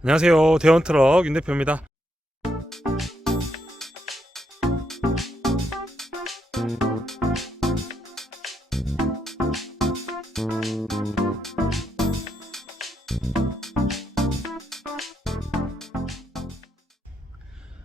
안녕하세요. 대원트럭 윤 대표입니다.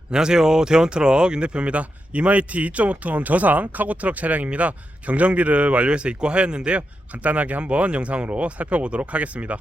안녕하세요. 대원트럭 윤 대표입니다. 이마이티 2.5톤 저상 카고트럭 차량입니다. 경정비를 완료해서 입고하였는데요. 간단하게 한번 영상으로 살펴보도록 하겠습니다.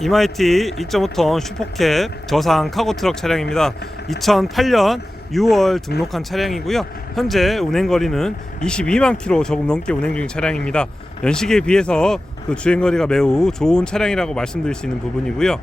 이마이티 2.5톤 슈퍼캡 저상 카고 트럭 차량입니다. 2008년 6월 등록한 차량이고요. 현재 운행 거리는 22만 킬로 조금 넘게 운행 중인 차량입니다. 연식에 비해서 그 주행 거리가 매우 좋은 차량이라고 말씀드릴 수 있는 부분이고요.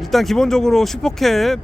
일단 기본적으로 슈퍼캡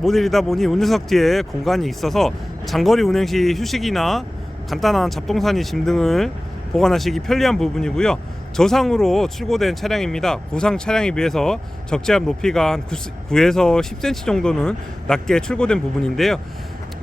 모델이다 보니 운전석 뒤에 공간이 있어서 장거리 운행 시 휴식이나 간단한 잡동사니 짐 등을 보관하시기 편리한 부분이고요. 저상으로 출고된 차량입니다. 고상 차량에 비해서 적재함 높이가 한 9에서 10cm 정도는 낮게 출고된 부분인데요.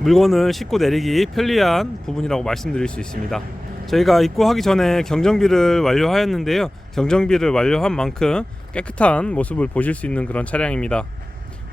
물건을 싣고 내리기 편리한 부분이라고 말씀드릴 수 있습니다. 저희가 입고하기 전에 경정비를 완료하였는데요. 경정비를 완료한 만큼 깨끗한 모습을 보실 수 있는 그런 차량입니다.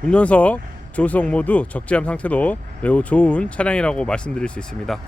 운전석, 조수석 모두 적재함 상태도 매우 좋은 차량이라고 말씀드릴 수 있습니다.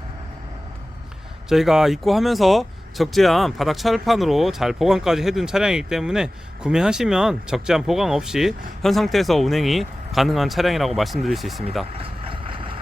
저희가 입고하면서 적재함 바닥 철판으로 잘 보강까지 해둔 차량이기 때문에 구매하시면 적재함 보강 없이 현 상태에서 운행이 가능한 차량이라고 말씀드릴 수 있습니다.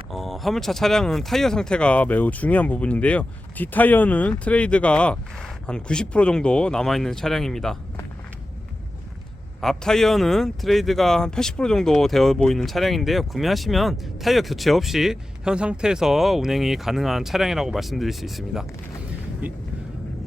어, 화물차 차량은 타이어 상태가 매우 중요한 부분인데요. 뒷타이어는 트레이드가 한 90% 정도 남아있는 차량입니다. 앞 타이어는 트레이드가 한 80% 정도 되어 보이는 차량인데요. 구매하시면 타이어 교체 없이 현 상태에서 운행이 가능한 차량이라고 말씀드릴 수 있습니다.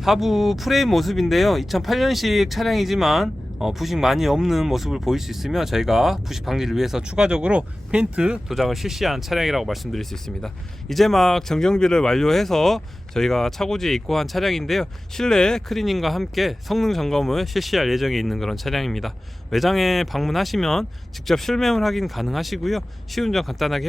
이- 하부 프레임 모습인데요. 2008년식 차량이지만 어, 부식 많이 없는 모습을 보일 수 있으며 저희가 부식 방지를 위해서 추가적으로 페인트 도장을 실시한 차량이라고 말씀드릴 수 있습니다. 이제 막 정정비를 완료해서 저희가 차고지에 입고한 차량인데요. 실내 클리닝과 함께 성능 점검을 실시할 예정에 있는 그런 차량입니다. 매장에 방문하시면 직접 실매물 확인 가능하시고요. 시운전 간단하게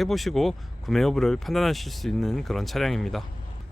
해보시고 구매 여부를 판단하실 수 있는 그런 차량입니다.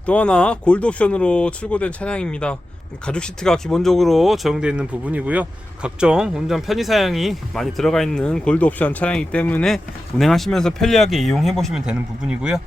또 하나 골드 옵션으로 출고된 차량입니다. 가죽 시트가 기본적으로 적용되어 있는 부분이고요. 각종 운전 편의 사양이 많이 들어가 있는 골드 옵션 차량이기 때문에 운행하시면서 편리하게 이용해 보시면 되는 부분이고요.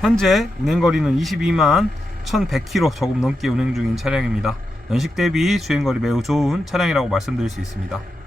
현재 운행 거리는 22만 1,100km 조금 넘게 운행 중인 차량입니다. 연식 대비 주행 거리 매우 좋은 차량이라고 말씀드릴 수 있습니다.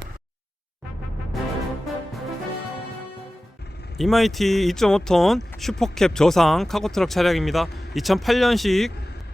이마이티 2.5톤 슈퍼캡 저상 카고트럭 차량입니다. 2008년식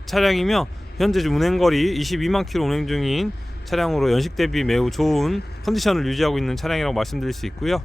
차량이며 현재 운행 거리 22만 킬로 운행 중인 차량으로 연식 대비 매우 좋은 컨디션을 유지하고 있는 차량이라고 말씀드릴 수 있고요.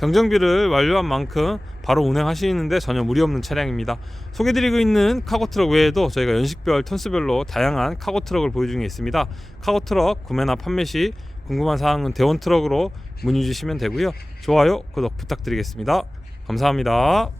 경정비를 완료한 만큼 바로 운행하시는데 전혀 무리 없는 차량입니다. 소개드리고 있는 카고트럭 외에도 저희가 연식별 톤수별로 다양한 카고트럭을 보유 중에 있습니다. 카고트럭 구매나 판매 시 궁금한 사항은 대원트럭으로 문의 주시면 되고요. 좋아요, 구독 부탁드리겠습니다. 감사합니다.